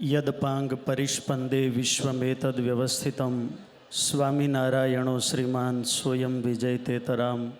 યદપાંગ પરિષ્પંદે વિશ્વમેતદ વ્યવસ્થિતમ. સ્વામિનારાયણો શ્રીમાન સ્વયં વિજય તેતરામ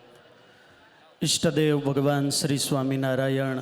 ઇષ્ટદેવ ભગવાન શ્રી સ્વામિનારાયણ.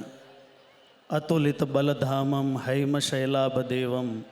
અતુલિત બલધામમ હૈમશૈલાભદેવમ.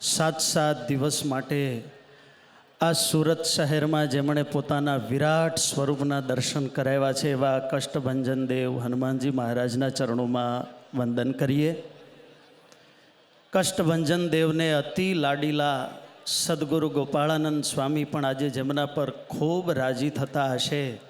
સાત સાત દિવસ માટે આ સુરત શહેરમાં જેમણે પોતાના વિરાટ સ્વરૂપના દર્શન કરાવ્યા છે, એવા કષ્ટભંજન દેવ હનુમાનજી મહારાજના ચરણોમાં વંદન કરીએ. કષ્ટભંજન દેવને અતિ લાડીલા સદગુરુ ગોપાળાનંદ સ્વામી પણ આજે જેમના પર ખૂબ રાજી થતા હશે.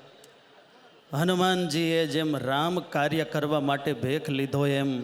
હનુમાનજીએ જેમ રામ કાર્ય કરવા માટે ભેખ લીધો એમ,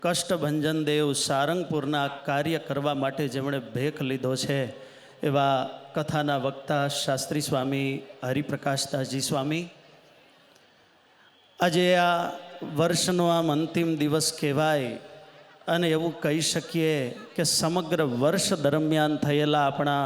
કષ્ટભંજન દેવ સારંગપુરના કાર્ય કરવા માટે જેમણે ભેખ લીધો છે, એવા કથાના વક્તા શાસ્ત્રી સ્વામી હરિપ્રકાશદાસજી સ્વામી. આજે આ વર્ષનો આમ અંતિમ દિવસ કહેવાય અને એવું કહી શકીએ કે સમગ્ર વર્ષ દરમિયાન થયેલા આપણા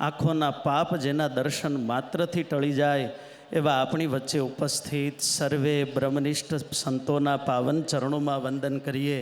આંખોના પાપ જેના દર્શન માત્રથી ટળી જાય, એવા આપણી વચ્ચે ઉપસ્થિત સર્વે બ્રહ્મનિષ્ઠ સંતોના પાવન ચરણોમાં વંદન કરીએ.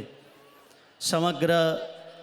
સમગ્ર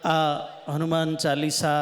આ હનુમાન ચાલીસા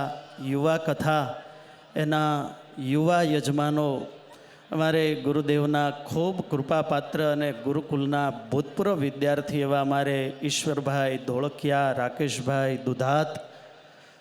યુવા કથા, એના યુવા યજમાનો અમારે ગુરુદેવના ખૂબ કૃપાપાત્ર અને ગુરુકુલના ભૂતપૂર્વ વિદ્યાર્થી એવા અમારે ઈશ્વરભાઈ ધોળકિયા, રાકેશભાઈ દુધાત,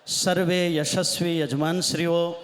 સર્વે યશસ્વી યજમાનશ્રીઓ,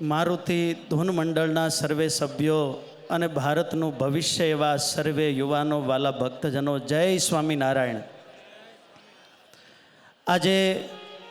મારુતિ ધૂન મંડળના સર્વે સભ્યો અને ભારતનું ભવિષ્ય એવા સર્વે યુવાનો વાલા ભક્તજનો, જય સ્વામિનારાયણ. આજે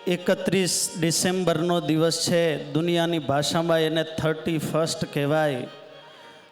એકત્રીસ ડિસેમ્બરનો દિવસ છે, દુનિયાની ભાષામાં એને થર્ટી ફર્સ્ટ કહેવાય.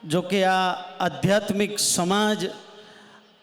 જો કે આ આધ્યાત્મિક સમાજ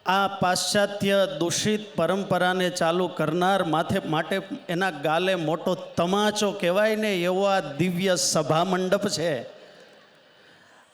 આ પાશ્ચાત્ય દૂષિત પરંપરાને ચાલુ કરનાર માથે માટે એના ગાલે મોટો તમાચો કહેવાય ને એવો આ દિવ્ય સભા મંડપ છે.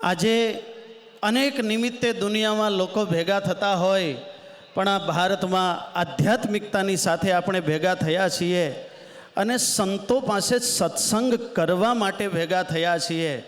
આજે અનેક નિમિત્તે દુનિયામાં લોકો ભેગા થતા હોય, પણ આ ભારતમાં આધ્યાત્મિકતાની સાથે આપણે ભેગા થયા છીએ અને સંતો પાસે સત્સંગ કરવા માટે ભેગા થયા છીએ.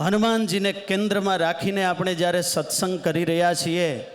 હનુમાનજીને કેન્દ્રમાં રાખીને આપણે જ્યારે સત્સંગ કરી રહ્યા છીએ,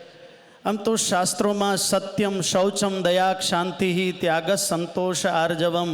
આમ તો શાસ્ત્રોમાં સત્યમ શૌચમ દયા શાંતિ ત્યાગ સંતોષ આર્જવમ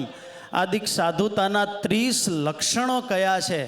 આદિક સાધુતાના ત્રીસ લક્ષણો કયા છે?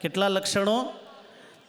કેટલા લક્ષણો?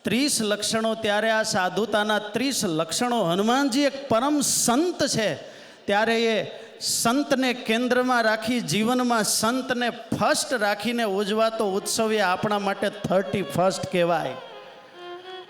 ત્રીસ લક્ષણો ત્યારે આ સાધુતાના ત્રીસ લક્ષણો હનુમાનજી એક પરમ સંત છે. ત્યારે એ સંતને કેન્દ્રમાં રાખી જીવનમાં સંતને ફર્સ્ટ રાખીને ઉજવાતો ઉત્સવ એ આપણા માટે થર્ટી ફર્સ્ટ કહેવાય.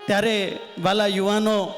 ત્યારે વાલા યુવાનો,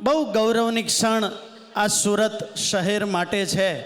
બહુ ગૌરવની ક્ષણ આ સુરત શહેર માટે છે.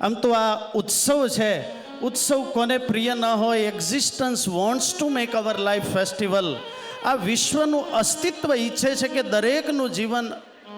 આમ તો આ ઉત્સવ છે. ઉત્સવ કોને પ્રિય ન હોય existence wants to make our life festival આ વિશ્વનું અસ્તિત્વ ઈચ્છે છે કે દરેકનું જીવન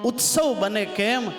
ઉત્સવ બને. કેમ?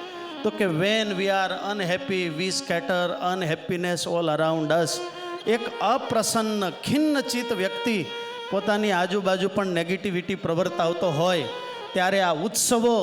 તો કે when we are unhappy we scatter unhappiness all around us એક અપ્રસન્ન ખિન્નચિત વ્યક્તિ પોતાની આજુબાજુ પણ નેગેટિવિટી પ્રવર્તાવતો હોય, ત્યારે આ ઉત્સવો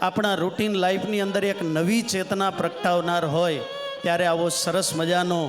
આપણા રૂટીન લાઈફની અંદર એક નવી ચેતના પ્રગટાવનાર હોય, ત્યારે આવો સરસ મજાનો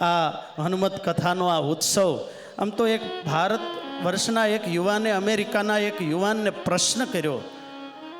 આ હનુમત કથાનો આ ઉત્સવ. આમ તો એક ભારત વર્ષના એક યુવાને, અમેરિકાના એક યુવાનને પ્રશ્ન કર્યો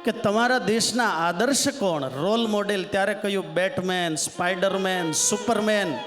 કે તમારા દેશના આદર્શ કોણ? રોલ મોડેલ ત્યારે કહ્યું બેટમેન સ્પાઈડરમેન સુપરમેન?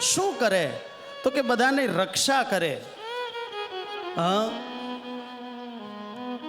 શું કરે? તો કે બધાની રક્ષા કરે. હા?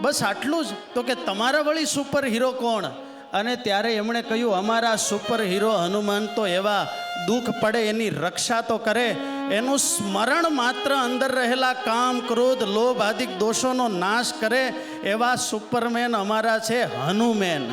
બસ આટલું જ. તો કે તમારા વળી સુપર હીરો કોણ? અને ત્યારે એમણે કહ્યું, અમારા સુપર હીરો હનુમાન તો એવા દુઃખ પડે, એની રક્ષા તો કરે. એનું સ્મરણ માત્ર અંદર રહેલા કામ, ક્રોધ, લોભ આદિક દોષોનો નાશ કરે એવા સુપરમેન અમારા છે હનુમેન.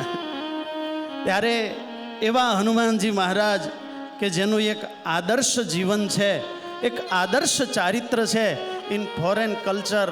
ત્યારે એવા હનુમાનજી મહારાજ કે જેનું એક આદર્શ જીવન છે, એક આદર્શ ચારિત્ર છે in foreign culture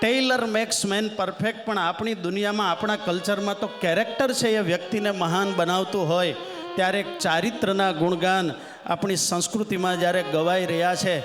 tailor makes man perfect પણ આપણી દુનિયામાં આપણા કલ્ચરમાં તો કેરેક્ટર છે એ વ્યક્તિને મહાન બનાવતું હોય. ત્યારે ચારિત્રના ગુણગાન આપણી સંસ્કૃતિમાં જ્યારે ગવાઈ રહ્યા છે.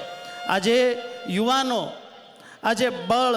આજે યુવાનો, આજે બળ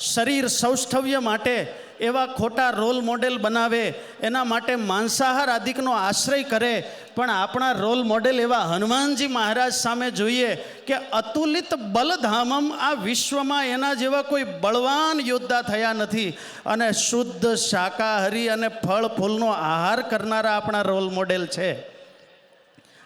શરીર સૌષ્ઠવ્ય માટે એવા ખોટા રોલ મોડેલ બનાવે, એના માટે માંસાહાર આદિકનો આશ્રય કરે, પણ આપણા રોલ મોડેલ એવા હનુમાનજી મહારાજ સામે જોઈએ કે અતુલિત બલધામમ આ વિશ્વમાં એના જેવા કોઈ બળવાન યોદ્ધા થયા નથી. અને શુદ્ધ શાકાહારી અને ફળ ફૂલનો આહાર કરનારા આપણા રોલ મોડેલ છે.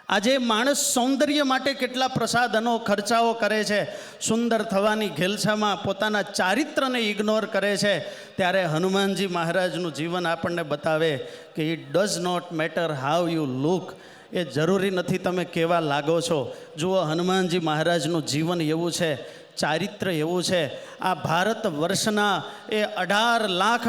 આજે માણસ સૌંદર્ય માટે કેટલા પ્રસાધનો ખર્ચાઓ કરે છે. સુંદર થવાની ઘેલછામાં પોતાના ચારિત્રને ઇગ્નોર કરે છે. ત્યારે હનુમાનજી મહારાજનું જીવન આપણને બતાવે કે it does not matter how you look એ જરૂરી નથી તમે કેવા લાગો છો. જુઓ, હનુમાનજી મહારાજનું જીવન એવું છે, ચારિત્ર એવું છે. આ ભારત વર્ષના એ અઢાર લાખ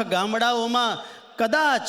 ગામડાઓમાં કદાચ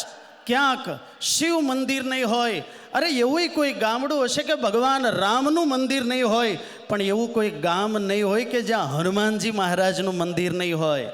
ક્યાંક શિવ મંદિર નહીં હોય. અરે, એવું કોઈ ગામડું હશે કે ભગવાન રામનું મંદિર નહીં હોય. પણ એવું કોઈ ગામ નહીં હોય કે જ્યાં હનુમાનજી મહારાજનું મંદિર નહીં હોય.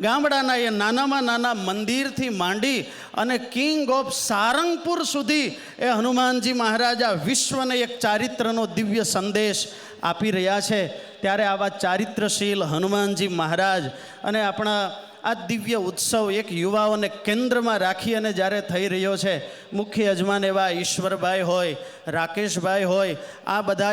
ગામડાના એ નાનામાં નાના મંદિરથી માંડી અને કિંગ ઓફ સારંગપુર સુધી એ હનુમાનજી મહારાજ વિશ્વને એક ચારિત્રનો દિવ્ય સંદેશ આપી રહ્યા છે. ત્યારે આવા ચારિત્રશીલ હનુમાનજી મહારાજ અને આપણા આ દિવ્ય ઉત્સવ એક યુવાઓને કેન્દ્રમાં રાખી અને જ્યારે થઈ રહ્યો છે, મુખ્ય યજમાન એવા ઈશ્વરભાઈ હોય, રાકેશભાઈ હોય, આ બધા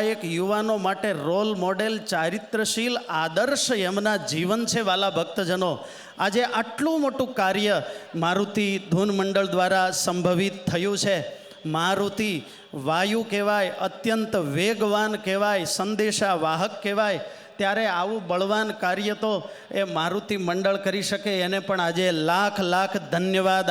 એક યુવાનો માટે રોલ મોડેલ, ચારિત્રશીલ, આદર્શ એમના જીવન છે વાલા ભક્તજનો. આજે આટલું મોટું કાર્ય મારુતિ ધૂન મંડળ દ્વારા સંભવિત થયું છે. મારુતિ વાયુ કહેવાય, અત્યંત વેગવાન કહેવાય સંદેશા વાહક કહેવાય. ત્યારે આવું બળવાન કાર્ય તો એ મારુતિ મંડળ કરી શકે, એને પણ આજે લાખ લાખ ધન્યવાદ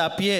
આપીએ.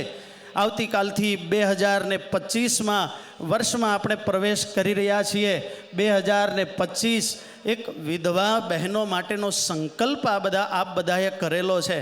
આવતીકાલથી બે હજાર ને પચીસમાં વર્ષમાં આપણે પ્રવેશ કરી રહ્યા છીએ. બે હજાર ને પચીસ એક વિધવા બહેનો માટેનો સંકલ્પ આ બધા, આપ બધાએ કરેલો છે.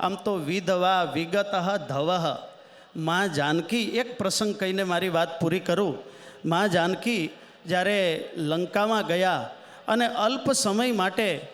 આમ તો વિધવા વિગત ધવહમાં જાનકી, એક પ્રસંગ કહીને મારી વાત પૂરી કરું. માં જાનકી જ્યારે લંકામાં ગયા અને અલ્પ સમય માટે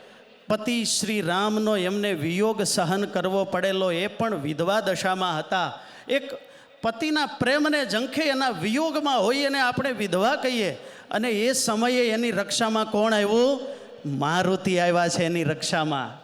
પતિ શ્રી રામનો એમને વિયોગ સહન કરવો પડેલો એ પણ વિધવા દશામાં હતા. એક પતિના પ્રેમને ઝંખે એના વિયોગમાં હોય અને આપણે વિધવા કહીએ. અને એ સમયે એની રક્ષામાં કોણ આવ્યું? મારુતિ આવ્યા છે એની રક્ષામાં.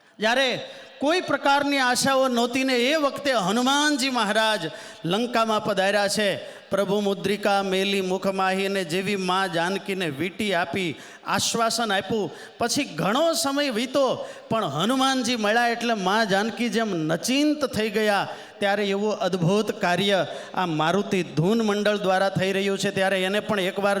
જ્યારે કોઈ પ્રકારની આશાઓ નહોતી ને એ વખતે હનુમાનજી મહારાજ લંકામાં પધાર્યા છે. પ્રભુ મુદ્રિકા મેલી મુખમાહીને જેવી મા જાનકીને વીટી આપી, આશ્વાસન આપ્યું. પછી ઘણો સમય વીતો, પણ હનુમાનજી મળ્યા એટલે મા જાનકી જેમ નચિંત થઈ ગયા. ત્યારે એવું અદ્ભુત કાર્ય આ મારુતિ ધૂન મંડળ દ્વારા થઈ રહ્યું છે. ત્યારે એને પણ એકવાર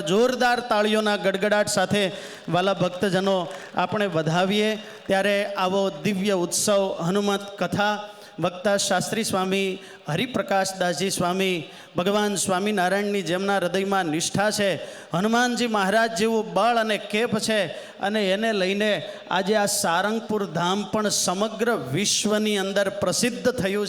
જોરદાર તાળીઓના ગડગડાટ સાથે વાલા ભક્તજનો આપણે વધાવીએ. ત્યારે આવો દિવ્ય ઉત્સવ હનુમત કથા વક્તા શાસ્ત્રી સ્વામી હરિપ્રકાશદાસજી સ્વામી, ભગવાન સ્વામિનારાયણની જેમના હૃદયમાં નિષ્ઠા છે, હનુમાનજી મહારાજ જેવું બળ અને કેપ છે અને એને લઈને આજે આ સારંગપુર ધામ પણ સમગ્ર વિશ્વની અંદર પ્રસિદ્ધ થયું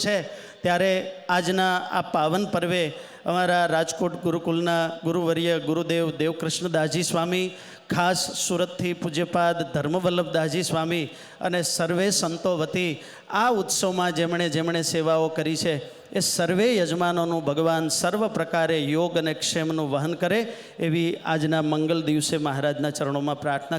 છે. ત્યારે આજના આ પાવન પર્વે અમારા રાજકોટ ગુરુકુલના ગુરુવર્ય ગુરુદેવ દેવકૃષ્ણદાસજી સ્વામી, ખાસ સુરતથી પૂજ્યપાદ ધર્મવલ્લભદાસજી સ્વામી અને સર્વે સંતો વતી આ ઉત્સવમાં જેમણે જેમણે સેવાઓ કરી છે, એ સર્વે યજમાનોનું ભગવાન સર્વ પ્રકારે યોગ અને ક્ષેમનું વહન કરે એવી આજના મંગલ દિવસે મહારાજના ચરણોમાં પ્રાર્થના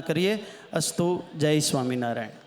કરીએ. અસ્તુ જય સ્વામિનારાયણ.